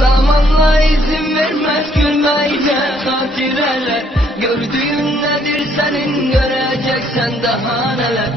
Zamanla izin vermez gülmeyce hatireler Gördüğün nedir senin göreceksen daha neler.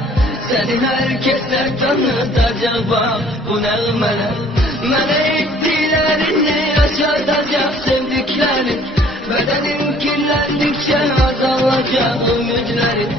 Seni herkesler tanıtacak bak bu nağmeler Mene ettilerini yaşatacak sevdiklerin? Bedenin kirlendikçe azalacak ümitlerin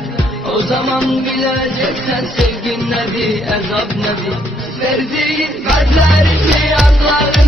O zaman bileceksen sevgin nedir, azap nedir? Verdiğin kalplerini yanlarında